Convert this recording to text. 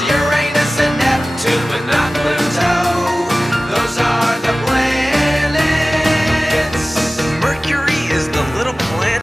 Yeah.